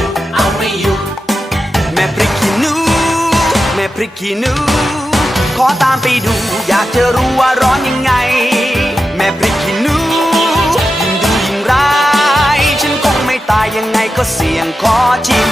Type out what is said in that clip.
่ ริกขี้หนู ขอตามไปดู อยากจะรู้ว่าร้อนยังไง แม่พริกขี้หนูยิ่งดูยิ่งร้าย ฉันคงไม่ตายยังไงก็เสี่ยงขอชิม